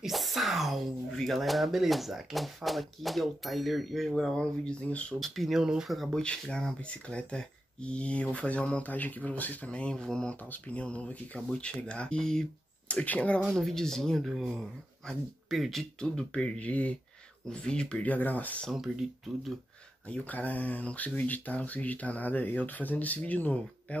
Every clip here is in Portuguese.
E salve galera, beleza? Quem fala aqui é o Tyler e eu vou gravar um videozinho sobre os pneus novos que acabou de chegar na bicicleta. E eu vou fazer uma montagem aqui pra vocês também, vou montar os pneus novos que acabou de chegar. E eu tinha gravado um videozinho do... Mas perdi tudo, perdi o vídeo, perdi a gravação, perdi tudo Aí o cara não conseguiu editar, não conseguiu editar nada e eu tô fazendo esse vídeo novo. É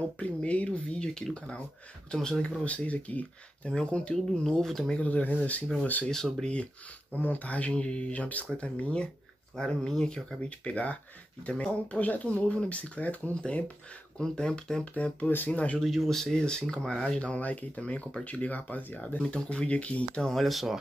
o primeiro vídeo aqui do canal. Eu tô mostrando aqui pra vocês aqui. Também é um conteúdo novo também que eu tô trazendo assim pra vocês sobre uma montagem de, uma bicicleta minha. Claro, minha que eu acabei de pegar. E também é um projeto novo na bicicleta, com o tempo. Com tempo, tempo, tempo, assim, na ajuda de vocês, assim, camarada. Dá um like aí também, compartilha rapaziada. Então com o vídeo aqui. Então, olha só.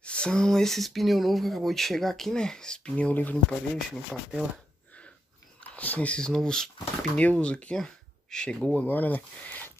São esses pneus novos que acabou de chegar aqui, né? Esse pneu livre no parede, limpar a tela. São esses novos pneus aqui, ó. Chegou agora, né?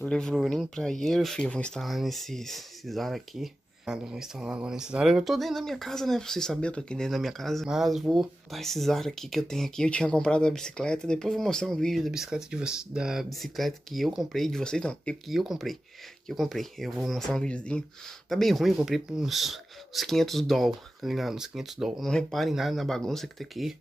Levrorim praieiro, filho. Vou instalar nesses ar aqui. Vou instalar agora ar. Eu tô dentro da minha casa, né? Pra vocês saberem, eu tô aqui dentro da minha casa. Mas vou dar esses ar aqui que eu tenho aqui. Eu tinha comprado a bicicleta. Depois vou mostrar um vídeo da bicicleta de da bicicleta que eu comprei. De vocês, não. Eu, que eu comprei. Que eu comprei. Eu vou mostrar um videozinho. Tá bem ruim. Eu comprei por uns, uns 500 doll. Tá ligado? Uns 500 doll. Não reparem nada na bagunça que tá aqui.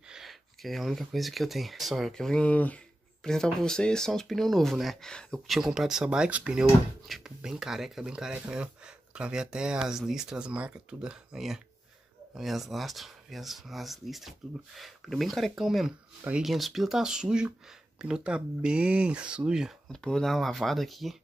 Que é a única coisa que eu tenho. Só que eu vim apresentar pra vocês são os pneus novos, né? Eu tinha comprado essa bike, os pneus, tipo, bem careca, bem careca mesmo. Pra ver até as listras, as marcas, tudo. Aí, ó. Ver as lastras, ver as, as listras, tudo. Pneu bem carecão mesmo. Paguei 500 pila, tá sujo. O pneu tá bem sujo. Depois vou dar uma lavada aqui.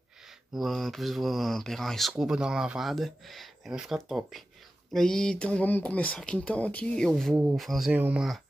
Vou, depois vou pegar uma escova, dar uma lavada. Aí vai ficar top. Aí, então vamos começar aqui. Então aqui eu vou fazer uma...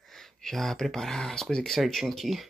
Já preparar as coisas aqui certinho aqui.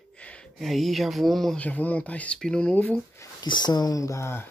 E aí já vou, já vou montar esse pneu novo. Que são da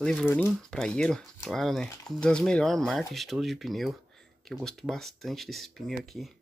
Levronin Praieiro, claro, né? Das melhores marcas de todos de pneu. Que eu gosto bastante desses pneus aqui.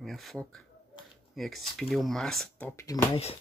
Minha foca. É que esse pneu massa, top demais.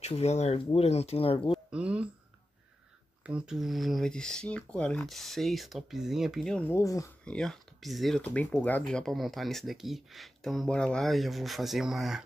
Deixa eu ver a largura, não tem largura. 1.95, aro 26, topzinha, pneu novo. E ó, topzera, tô bem empolgado já pra montar nesse daqui. Então bora lá, já vou fazer uma...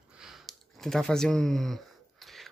Tentar fazer um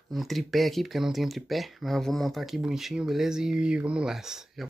um tripé aqui, porque eu não tenho tripé. Mas eu vou montar aqui bonitinho, beleza? E vamos lá. Já...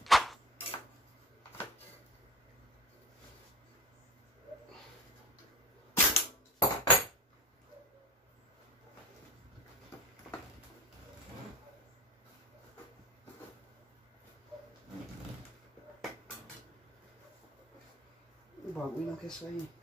O bagulho não quer sair.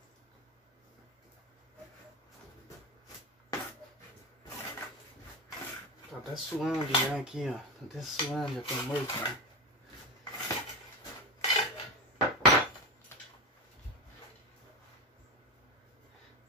Tá suando já aqui, ó. Tá até suando, já tô morto, né?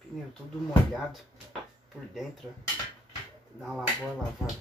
Pneu todo molhado por dentro, ó. Dá uma lavada.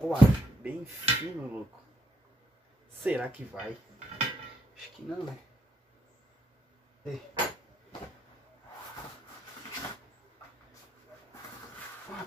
Ó, acho bem fino, louco. Será que vai? Acho que não, né? Ei.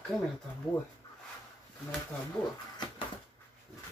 Câmera tá boa. A câmera tá boa.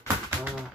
Tá,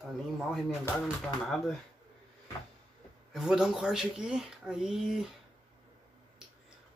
tá nem mal remendada, não tá nada. Eu vou dar um corte aqui, aí...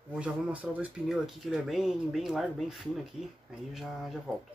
Eu já vou mostrar os dois pneus aqui, que ele é bem, bem largo, bem fino aqui. Aí eu já, já volto.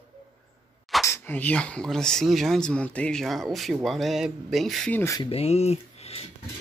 Aí, ó, agora sim, já desmontei, já. O fio, o ar é bem fino, fi, bem,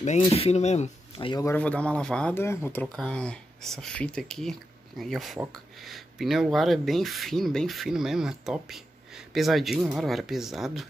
bem fino mesmo. Aí eu agora vou dar uma lavada, vou trocar essa fita aqui, Aí a foca. Pneu ar é bem fino, bem fino mesmo, é top. Pesadinho o ar, ar é pesado.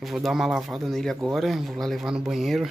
Eu vou dar uma lavada nele agora, vou lá levar no banheiro.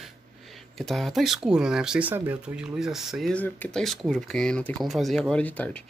Porque tá, tá escuro, né? Pra vocês saberem, eu tô de luz acesa porque tá escuro, porque não tem como fazer agora de tarde.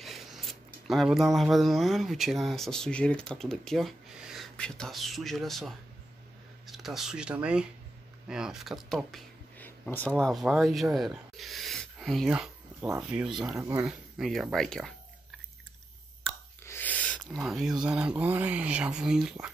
Mas vou dar uma lavada no ar, vou tirar essa sujeira que tá tudo aqui, ó. Puxa, tá suja, olha só. Isso tá sujo também. É, ó, fica top. Começa a lavar e já era. Aí, ó. Lavei os ar agora. Aí a bike, ó. Lavei os ar agora e já vou indo lá.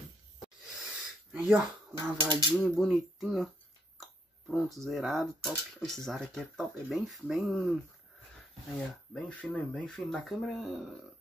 Aí, ó. Lavadinho, bonitinho, Pronto, zerado, top. Esses ar aqui é top. É bem, bem... Aí, ó. Bem fino, bem fino. Na câmera,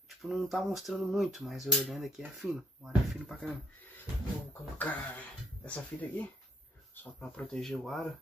tipo, não tá mostrando muito, mas eu olhando aqui é fino. O ar é fino pra caramba. Vou colocar essa fita aqui. Só pra proteger o ar.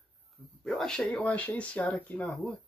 Eu achei, eu achei esse ar aqui na rua.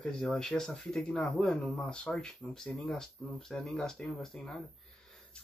Quer dizer, eu achei essa fita aqui na rua, numa sorte. Não precisa nem gastar, não precisa nem gastei, não gastei nada.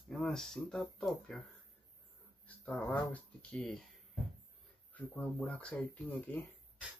Mesmo assim tá top, ó. instalar, vou ter que ficou o buraco certinho aqui.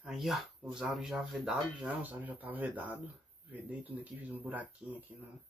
Aí, ó, os aros já vedados já, os aros já tá vedado. Vedei tudo aqui, fiz um buraquinho aqui no,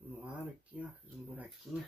no aro aqui, ó, fiz um buraquinho.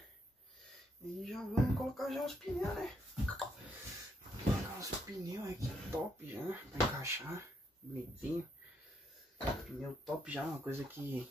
E já vamos colocar já os pneus, né? Colocar os pneus aqui top já, pra encaixar, bonitinho. Pneu top já, uma coisa que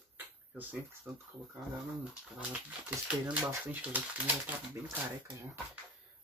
eu sempre quis tanto colocar, já não, tô esperando bastante, que os outros pneus já tá bem careca já.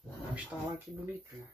Vou instalar aqui bonitinho.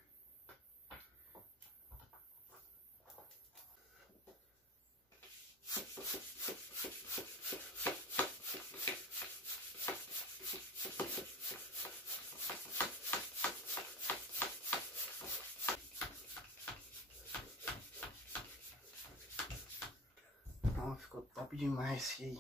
Ficou top demais esse aí.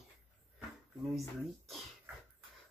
Pneu slick.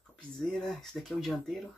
Topzera. Esse daqui é o dianteiro.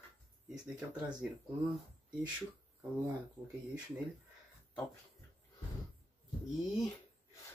E esse daqui é o traseiro. Com eixo. Coloquei eixo nele. Top. E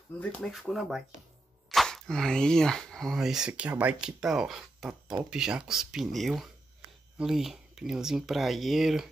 vamos ver como é que ficou na bike. Aí, ó. ó esse aqui é a bike que tá, ó. Tá top já com os pneus. Ali, pneuzinho praieiro.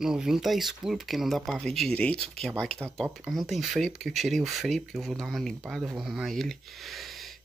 Novinho tá escuro porque não dá pra ver direito, porque a bike tá top. Não tem freio porque eu tirei o freio, porque eu vou dar uma limpada, vou arrumar ele.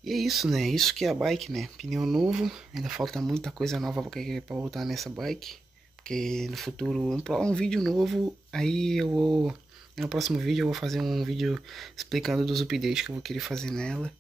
E é isso, né? Isso que é a bike, né? Pneu novo, ainda falta muita coisa nova pra, voltar nessa bike. Porque no futuro, um, um vídeo novo, aí eu vou... No próximo vídeo eu vou fazer um vídeo explicando dos updates que eu vou querer fazer nela.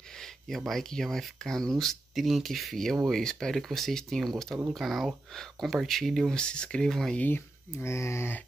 E a bike já vai ficar nos trinques, fiel. Eu espero que vocês tenham gostado do canal. Compartilhem, se inscrevam aí. É,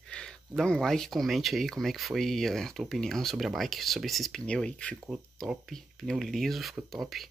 dá um like, comente aí como é que foi a tua opinião sobre a bike, sobre esses pneus aí que ficou top, pneu liso, ficou top,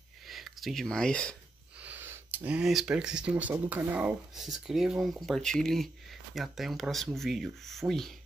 gostei demais. É, espero que vocês tenham gostado do canal, se inscrevam, compartilhem e até um próximo vídeo. Fui!